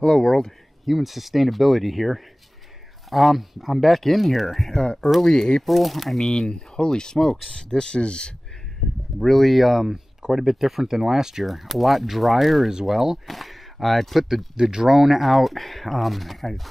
Hello world, human sustainability here. Um, I'm back in here, uh, early April. I mean, holy smokes, this is really um, quite a bit different than last year. A lot drier as well. I put the, the drone out, um,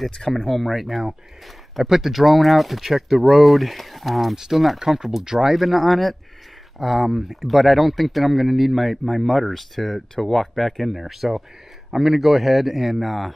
it's coming home right now. I put the drone out to check the road. I'm still not comfortable driving on it. Um, but I don't think that I'm going to need my, my mutters to, to walk back in there. So I'm going to go ahead and uh,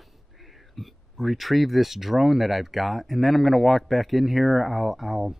retrieve this drone that I've got. And then I'm going to walk back in here. I'll, I'll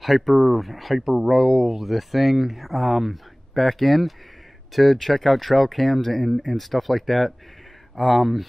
hyper, hyper roll the thing um, back in to check out trail cams and, and stuff like that. Um,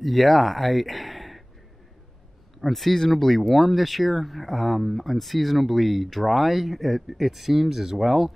yeah, I unseasonably warm this year, um, unseasonably dry, it, it seems as well.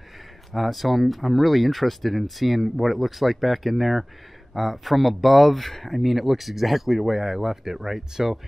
Uh, so I'm, I'm really interested in seeing what it looks like back in there. Uh, from above, I mean, it looks exactly the way I left it, right? So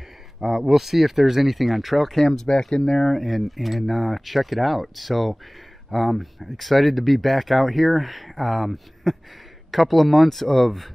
uh, we'll see if there's anything on trail cams back in there and, and uh, check it out. So um, excited to be back out here. Um, couple of months of,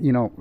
you know,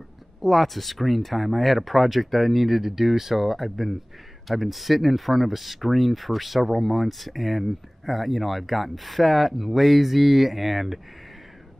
lots of screen time. I had a project that I needed to do, so I've been I've been sitting in front of a screen for several months, and uh, you know I've gotten fat and lazy, and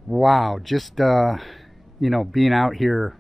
wow, just uh, you know being out here,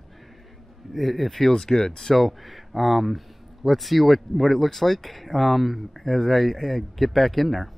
it, it feels good. So um, let's see what what it looks like um, as I, I get back in there.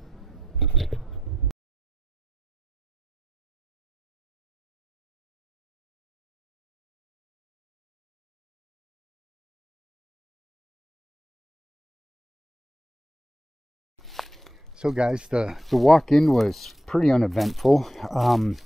So guys, the, the walk-in was pretty uneventful. Um,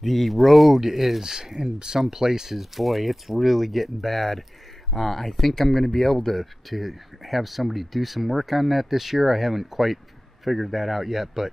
the road is in some places, boy, it's really getting bad. Uh, I think I'm going to be able to, to have somebody do some work on that this year. I haven't quite figured that out yet, but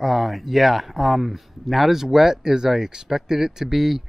uh, yeah, um, not as wet as I expected it to be.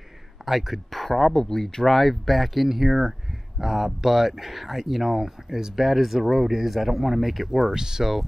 I could probably drive back in here uh, but I, you know, as bad as the road is, I don't want to make it worse. So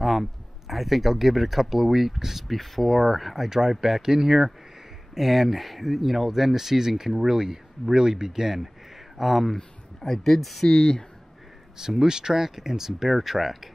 um, I think I'll give it a couple of weeks before I drive back in here, and you know, then the season can really, really begin. Um, I did see some moose track and some bear track.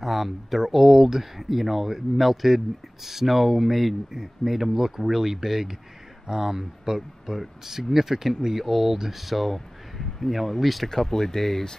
Um, they're old, you know, melted snow made made them look really big, um, but but significantly old. So you know, at least a couple of days.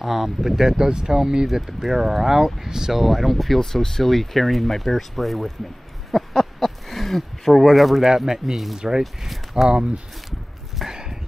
Um, but that does tell me that the bear are out, so I don't feel so silly carrying my bear spray with me. For whatever that means, right? Um,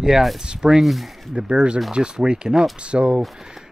yeah, spring, the bears are just waking up, so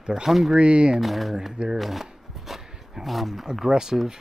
they're hungry and they're they're um, aggressive.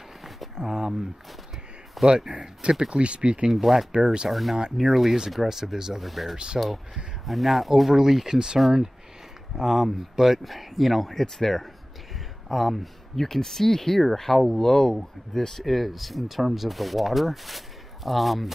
But typically speaking, black bears are not nearly as aggressive as other bears. So I'm not overly concerned, um, but you know, it's there. Um, you can see here how low this is in terms of the water. Um,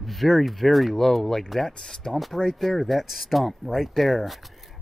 very, very low. Like that stump right there, that stump right there.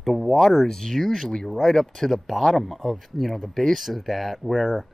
The water is usually right up to the bottom of, you know, the base of that where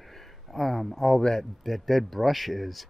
um, all that, that dead brush is.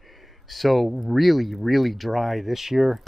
So really, really dry this year.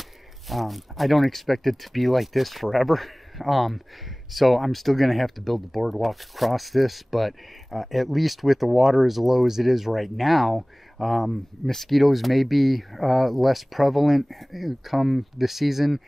Um, I don't expect it to be like this forever. Um, so I'm still going to have to build the boardwalk across this, but uh, at least with the water as low as it is right now, um, mosquitoes may be uh, less prevalent uh, come the season.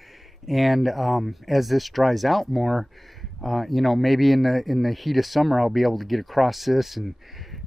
And um, as this dries out more, uh, you know, maybe in the in the heat of summer, I'll be able to get across this and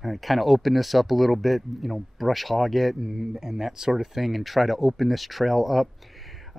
uh, kind of open this up a little bit, you know, brush hog it and, and that sort of thing and try to open this trail up.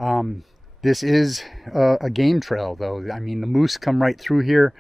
Um, this is a, a, game trail though. I mean, the moose come right through here.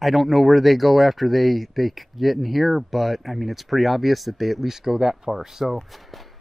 I don't know where they go after they, they get in here, but I mean, it's pretty obvious that they at least go that far. So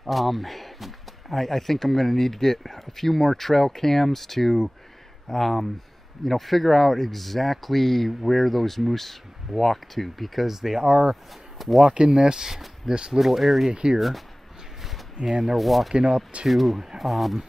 um, I, I, think I'm going to need to get a few more trail cams to, um, you know, figure out exactly where those moose walk to because they are walking this, this little area here and they're walking up to, um,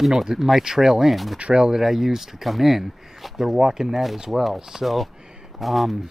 you know, the, my trail in, the trail that I use to come in, they're walking that as well. So, um,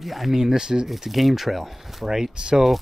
yeah, I mean, this is, it's a game trail, right? So,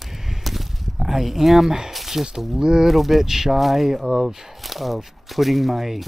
I am just a little bit shy of of putting my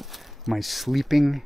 my sleeping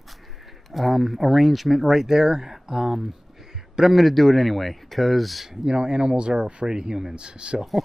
um, arrangement right there. Um, but I'm going to do it anyway because you know animals are afraid of humans. So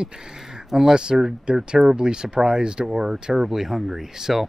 unless they're they're terribly surprised or terribly hungry. So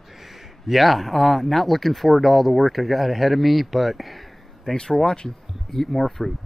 yeah, uh, not looking forward to all the work I got ahead of me, but thanks for watching. Eat more fruit.